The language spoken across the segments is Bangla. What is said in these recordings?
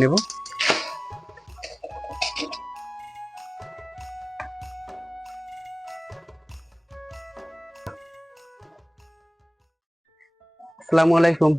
নেব। আসসালামু আলাইকুম।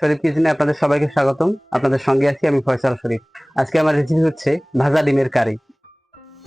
শরীফ কিচেনে আপনাদের সবাইকে স্বাগতম। আপনাদের সঙ্গে আছি আমি ফয়সাল শরীফ। আজকে আমার রেসিপি হচ্ছে ভাজা ডিমের কারি।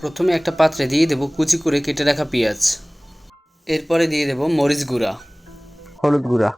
প্রথমে একটা পাত্রে দিয়ে দেব কুচি করে কেটে রাখা পেঁয়াজ। এরপরে দিয়ে দেব মরিচ গুঁড়া। হলুদ গুঁড়া।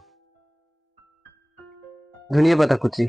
ধনিয়া পাতা কুচি।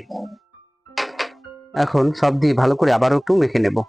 এখন সব দিয়ে ভালো করে আবারও একটু মেখে নেব।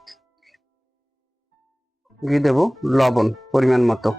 দিয়ে দেব লবণ পরিমাণ মতো।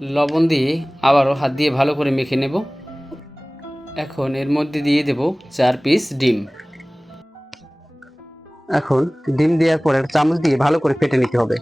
লবণ দিয়ে আবারও হাত দিয়ে ভালো করে মেখে নেব। এখন এর মধ্যে দিয়ে দেব চার পিস ডিম। এখন ডিম দেওয়ার পরে একটা চামচ দিয়ে ভালো করে ফেটে নিতে হবে।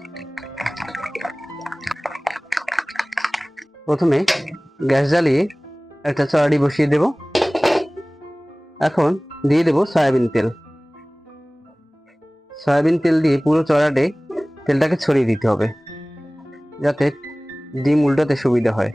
প্রথমে গ্যাস জ্বালিয়ে একটা চড়াড়ি বসিয়ে দেব। এখন দিয়ে দেব সয়াবিন তেল। সয়াবিন তেল দিয়ে পুরো চড়াটে তেলটাকে ছড়িয়ে দিতে হবে, যাতে ডিম উল্টাতে সুবিধা হয়।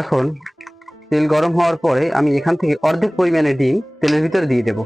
এখন তেল গরম হওয়ার পরে আমি এখান থেকে অর্ধেক পরিমাণে ডিম তেলের ভিতরে দিয়ে দেব।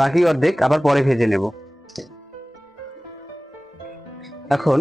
বাকি অর্ধেক আবার পরে ভেজে নেব। এখন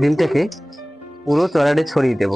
ডিমটাকে পুরো চড়াড়ে ছড়িয়ে দেব।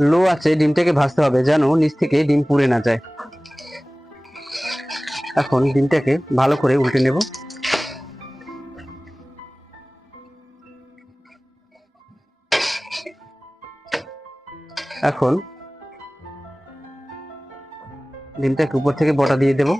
লো আছে, ডিমটাকে ভাজতে হবে যেন নিচ থেকে ডিম পুড়ে না যায়। এখন ডিমটাকে ভালো করে উল্টে নেব। এখন ডিমটাকে উপর থেকে বটা দিয়ে দেব।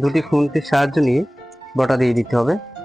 দুটি খুন্তির সাহায্য নিয়ে বটা দিয়ে দিতে হবে।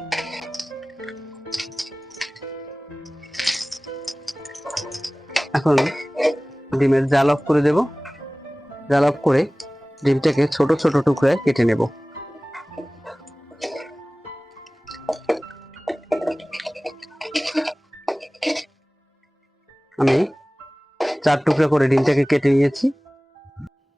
এখন ডিমের জাল অফ করে দেব। জাল অফ করে ডিমটাকে ছোট ছোট টুকরায় কেটে নেব। আমি চার টুকরা করে ডিমটাকে কেটে নিয়েছি।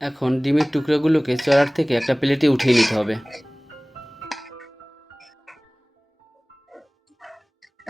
এখন ডিমের টুকরোগুলোকে চড়ার থেকে একটা প্লেটে উঠিয়ে নিতে হবে।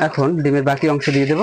এখন ডিমের বাকি অংশ দিয়ে দেব।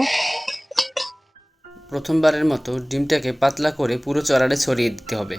প্রথমবারের মতো ডিমটাকে পাতলা করে পুরো চড়ারে ছড়িয়ে দিতে হবে।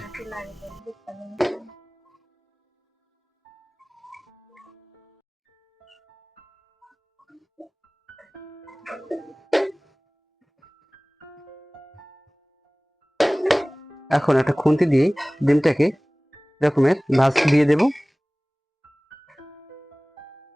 এখন একটা খুন্তি দিয়ে ডিমটাকে এরকমের ভাজ দিয়ে দেব।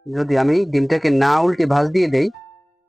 যদি আমি ডিমটাকে না উল্টে ভাজ দিয়ে দেই,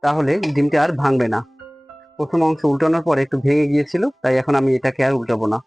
তাহলে ডিমটা আর ভাঙবে না। প্রথম অংশ উল্টানোর পরে একটু ভেঙে গিয়েছিল, তাই এখন আমি এটাকে আর উল্টাবো না।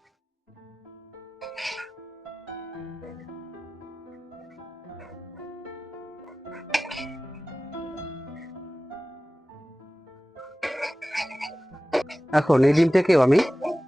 এখন এই ডিমটাকেও আমি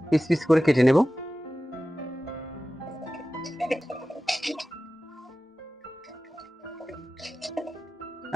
পিস পিস করে কেটে নেব।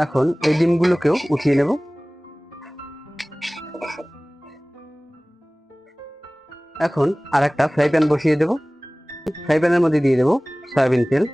এখন এই ডিমগুলোকেও উঠিয়ে নেব। এখন আর একটা ফ্রাই প্যান বসিয়ে দেব। ফ্রাই প্যানের মধ্যে দিয়ে দেব সয়াবিন তেল।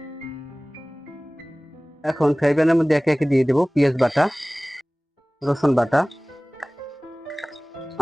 এখন ফ্রাই প্যানের মধ্যে একে একে দিয়ে দেব পেঁয়াজ বাটা, রসুন বাটা,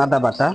আদা বাটা,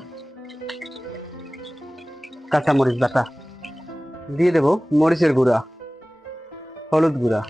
কাঁচামরিচ বাটা। দিয়ে দেব মরিচের গুঁড়া, হলুদ গুঁড়া,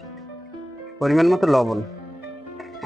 পরিমাণ মতো লবণ।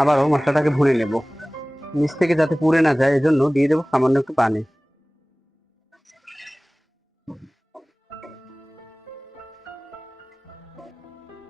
আবারও মশলাটাকে ভুনে নেব। নিচ থেকে যাতে পুড়ে না যায়, এজন্য দিয়ে দেবো সামান্য একটু পানি।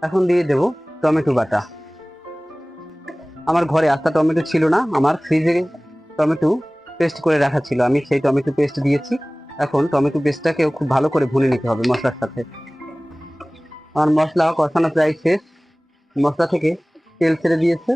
এখন দিয়ে দেব টমেটো বাটা। আমার ঘরে আস্তা টমেটো ছিল না, আমার ফ্রিজে টমেটো পেস্ট করে রাখা ছিল। আমি সেই টমেটো পেস্ট দিয়েছি। এখন টমেটো পেস্টটাকেও খুব ভালো করে ভুনে নিতে হবে মশলার সাথে। আমার মশলা কষানো প্রায় শেষ। মশলা থেকে তেল ছেড়ে দিয়েছে।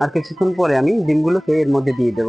আর কিছুক্ষণ পরে আমি ডিমগুলোকে এর মধ্যে দিয়ে দেব।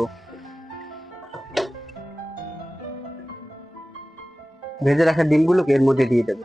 ভেজে রাখা ডিমগুলোকে এর মধ্যে দিয়ে দেব।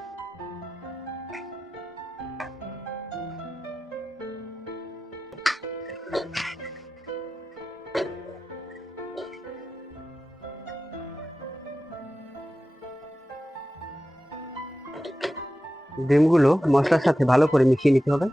ডিমগুলো মশলার সাথে ভালো করে মিশিয়ে নিতে হবে।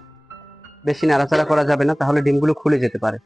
বেশি নাড়াচাড়া করা যাবে না, তাহলে ডিমগুলো খুলে যেতে পারে।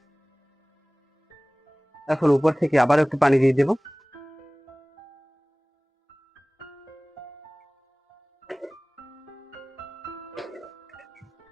এখন উপর থেকে আবার একটু পানি দিয়ে দেব।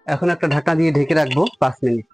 এখন একটা ঢাকনা দিয়ে ঢেকে রাখব পাঁচ মিনিট।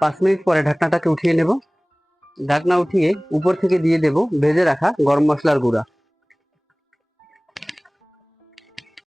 পাঁচ মিনিট পরে ঢাকনাটাকে উঠিয়ে নেব। ঢাকনা উঠিয়ে উপর থেকে দিয়ে দেব ভেজে রাখা গরম মশলার গুঁড়া।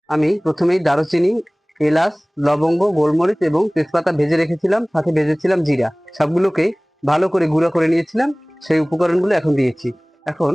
আমি প্রথমেই দারুচিনি, এলাচ, লবঙ্গ, গোলমরিচ এবং তেজপাতা ভেজে রেখেছিলাম, সাথে ভেজেছিলাম জিরা। সবগুলোকে ভালো করে গুঁড়া করে নিয়েছিলাম, সেই উপকরণগুলো এখন দিয়েছি। এখন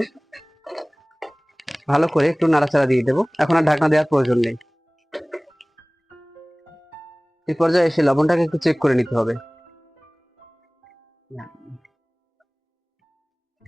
ভালো করে একটু নাড়াচাড়া দিয়ে দেবো। এখন আর ঢাকনা দেওয়ার প্রয়োজন নেই। এই পর্যায়ে এসে লবণটাকে একটু চেক করে নিতে হবে।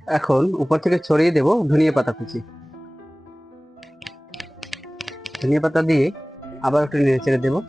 এখন উপর থেকে ছড়িয়ে দেব ধনিয়া পাতা কুচি। ধনিয়া পাতা দিয়ে আবার একটু নেড়ে চেড়ে দেবো।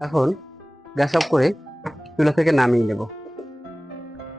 এখন গ্যাস অফ করে চুলা থেকে নামিয়ে নেব।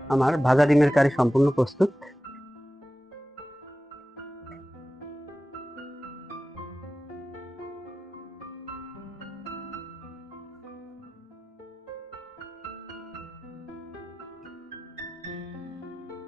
আমার ভাজা ডিমের কারি সম্পূর্ণ প্রস্তুত।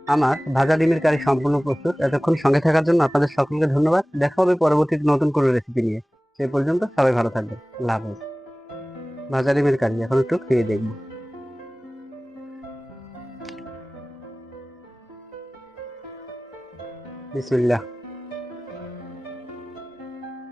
আমার ভাজা ডিমের কারি সম্পূর্ণ প্রস্তুত। এতক্ষণ সঙ্গে থাকার জন্য আপনাদের সকলকে ধন্যবাদ। দেখা হবে পরবর্তীতে নতুন কোনো রেসিপি নিয়ে। সেই পর্যন্ত সবাই ভালো থাকবেন। আল্লাহ হাফেজ। ভাজা ডিমের কারি, এখন একটু খেয়ে দেখব।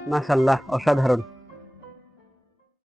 মাশাল্লাহ অসাধারণ।